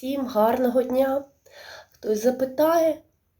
всім гарного дня. Хтось запитає,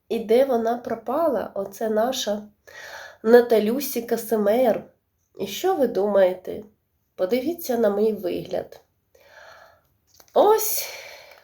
і де вона пропала? Оце наша Наталюсі Касимер. І що ви думаєте? Подивіться на мій вигляд. Ось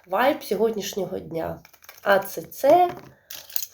вайб сьогоднішнього дня. АЦЦ,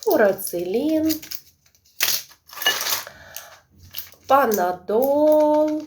фурацилін, панадол,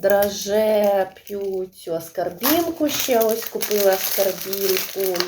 драже п'ю цю аскарбінку ще ось купила аскарбінку.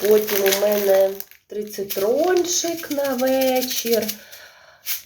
Потім у мене трицитрончик на вечір.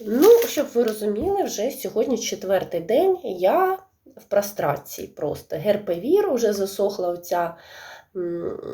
Ну, щоб ви розуміли, вже сьогодні четвертий день я в прострації просто. Герпевір вже засохла оця,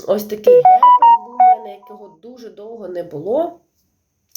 ось такий герпес був у мене, якого дуже довго не було.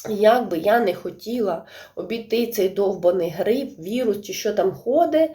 Як би я не хотіла обійти цей довбаний грип, вірус чи що там ходить,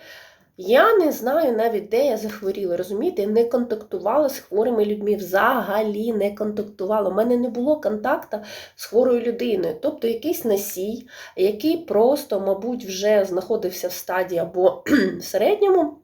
я не знаю навіть, де я захворіла. Розумієте, я не контактувала з хворими людьми, взагалі не контактувала. У мене не було контакту з хворою людиною. Тобто якийсь носій, який просто, мабуть, вже знаходився в стадії або в середньому.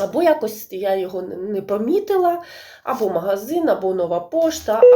Або якось я його не- помітила, або магазин, або нова пошта, або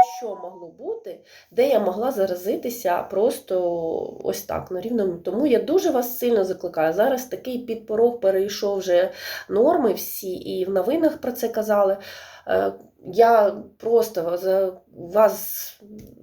будь-що могло бути, де я могла заразитися просто ось так на рівному. Тому я дуже вас сильно закликаю. Зараз такий підпорог перейшов вже норми всі, і в новинах про це казали. Е, Я просто вас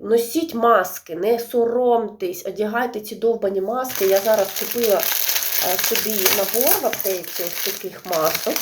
носіть маски, не соромтесь, одягайте ці довбані маски. Я зараз купила е, собі набор в аптеці ось таких масок.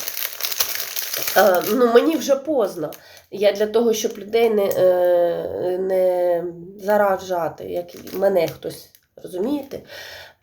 Е, Ну, мені вже поздно. Я для того, щоб людей не, е, не заражати, як мене хтось, розумієте?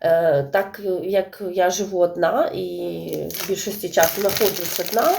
Е, Так як я живу одна і в більшості часу знаходжусь одна,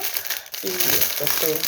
і тобто,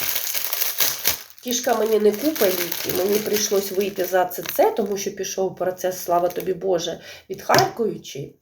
кішка мені не купа ліки, мені прийшлось вийти за ЦЦ, тому що пішов процес, слава тобі Боже, відхаркуючи.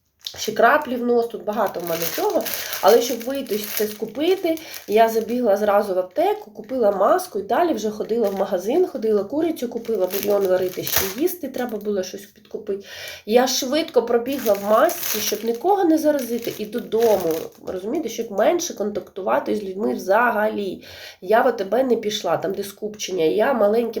Ще краплі в нос, тут багато в мене цього. Але щоб вийти це скупити, я забігла зразу в аптеку, купила маску і далі вже ходила в магазин, ходила курицю, купила бульйон варити, ще їсти, треба було щось підкупити. Я швидко пробігла в масці, щоб нікого не заразити, і додому. Розумієте, щоб менше контактувати з людьми взагалі. Я в АТБ не пішла, там де скупчення. Я маленькі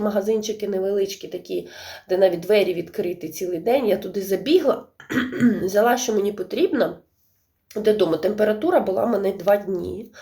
магазинчики невеличкі, такі, де навіть двері відкриті цілий день. Я туди забігла, взяла, що мені потрібно. Додому температура була в мене два дні.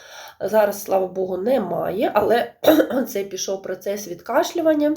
Зараз, слава Богу, немає, але це пішов процес відкашлювання.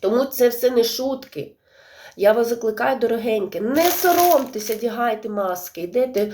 Тому це все не шутки. Я вас закликаю, дорогенькі, не соромтеся, одягайте маски, йдете е,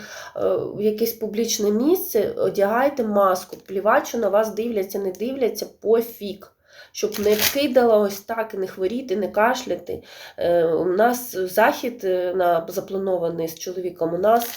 в якесь публічне місце, одягайте маску, плівать, що на вас дивляться, не дивляться, пофіг. Щоб не кидала ось так, і не хворіти, не кашляти. Е, У нас захід е, запланований з чоловіком. У нас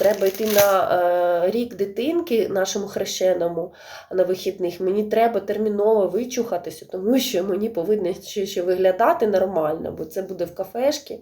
треба йти на е, рік дитинки нашому хрещеному на вихідних. Мені треба терміново вичухатися, тому що мені повинно ще, ще виглядати нормально, бо це буде в кафешці.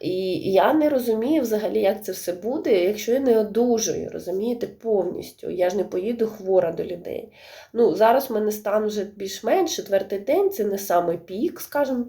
І я не розумію взагалі, як це все буде, якщо я не одужую, розумієте, повністю. Я ж не поїду хвора до людей. Ну, зараз в мене стан вже більш-менш четвертий день, це не самий пік, скажімо.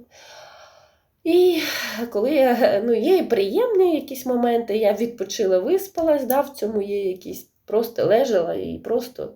Коли ну, є і приємні якісь моменти, я відпочила, виспалась, да, в цьому є якісь просто лежала і просто.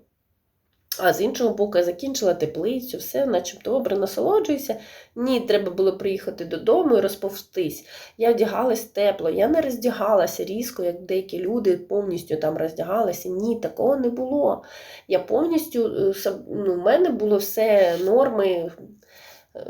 А з іншого боку, я закінчила теплицю, все, начебто добре насолоджуюся. Ні, треба було приїхати додому і розповстись. Я вдягалась тепло, я не роздягалася різко, як деякі люди повністю там роздягалися. Ні, такого не було. Я повністю, е, ну, в мене було все норми,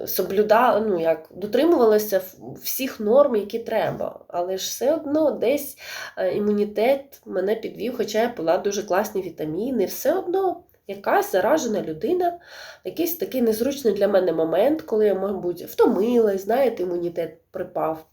соблюдала, ну, як, дотримувалася всіх норм, які треба. Але ж все одно десь е, імунітет мене підвів, хоча я пила дуже класні вітаміни, все одно. Якась заражена людина, якийсь такий незручний для мене момент, коли я, мабуть, втомилась, знаєте, імунітет припав.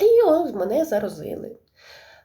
І ось мене заразили.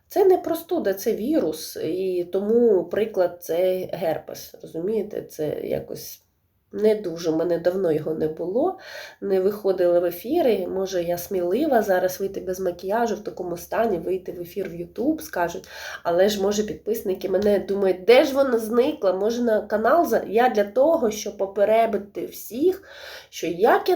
Це не простуда, це вірус, і тому приклад це герпес. Розумієте, це якось не дуже. У мене давно його не було, не виходили в ефіри. Може, я смілива зараз вийти без макіяжу в такому стані, вийти в ефір в Ютуб, скажуть. Але ж, може, підписники мене думають, де ж вона зникла? Може, на канал за. Я для того, щоб попередити всіх, що як я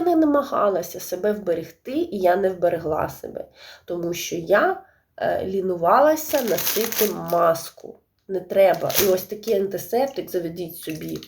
не намагалася себе вберегти, і я не вберегла себе. Тому що я е, лінувалася носити маску. Не треба. І ось такий антисептик заведіть собі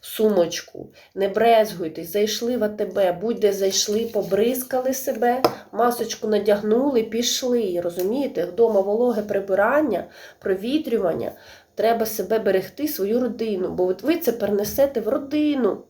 сумочку. Не брезгуйте, зайшли в АТБ, будь-де зайшли, побризкали себе, масочку надягнули, пішли. Розумієте? Вдома вологе прибирання, провітрювання. Треба себе берегти, свою родину, бо от ви це перенесете в родину.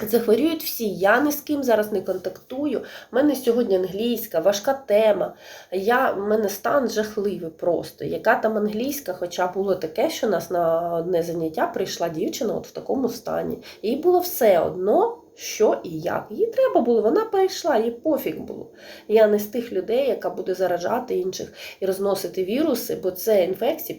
Захворюють всі. Я ні з ким зараз не контактую. У мене сьогодні англійська, важка тема. Я, в мене стан жахливий просто. Яка там англійська, хоча було таке, що нас на одне заняття прийшла дівчина от в такому стані. Їй було все одно, що і як. Їй треба було, вона перейшла, їй пофіг було. Я не з тих людей, яка буде заражати інших і розносити віруси, бо це інфекція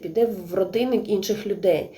піде в родини інших людей.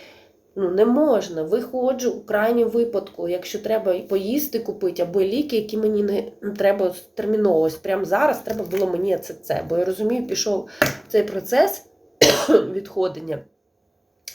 Ну, не можна. Виходжу у крайньому випадку, якщо треба поїсти купити, або ліки, які мені не треба терміново. Ось прямо зараз треба було мені це це. Бо я розумію, пішов цей процес відходення,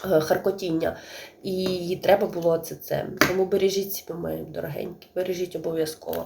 е, харкотіння, і треба було це це. Тому бережіть себе, мої дорогенькі, бережіть обов'язково.